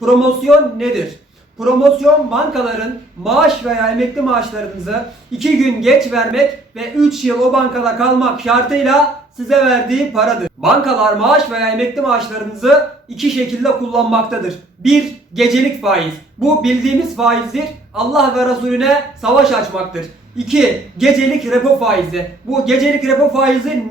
Promosyon nedir? Promosyon bankaların maaş veya emekli maaşlarınızı 2 gün geç vermek ve 3 yıl o bankada kalmak şartıyla size verdiği paradır. Bankalar maaş veya emekli maaşlarınızı iki şekilde kullanmaktadır. 1. Gecelik faiz. Bu bildiğimiz faizdir. Allah ve Resulüne savaş açmaktır. 2. Gecelik repo faizi. Bu gecelik repo faizi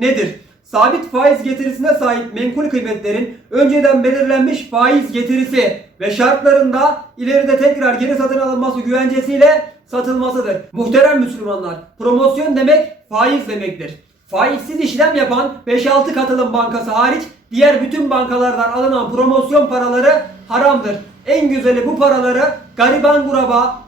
nedir? Sabit faiz getirisine sahip menkul kıymetlerin önceden belirlenmiş faiz getirisi ve şartlarında ileride tekrar geri satın alınması güvencesiyle satılmasıdır. Muhterem Müslümanlar, promosyon demek faiz demektir. Faizsiz işlem yapan 5-6 katılım bankası hariç diğer bütün bankalardan alınan promosyon paraları haramdır. En güzeli bu paraları gariban kuraba,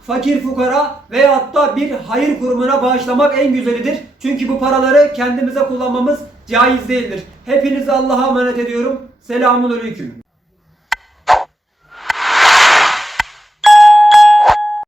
fakir fukara veyahut da bir hayır kurumuna bağışlamak en güzelidir. Çünkü bu paraları kendimize kullanmamız caiz değildir. Hepinizi Allah'a emanet ediyorum. Selamun Aleyküm.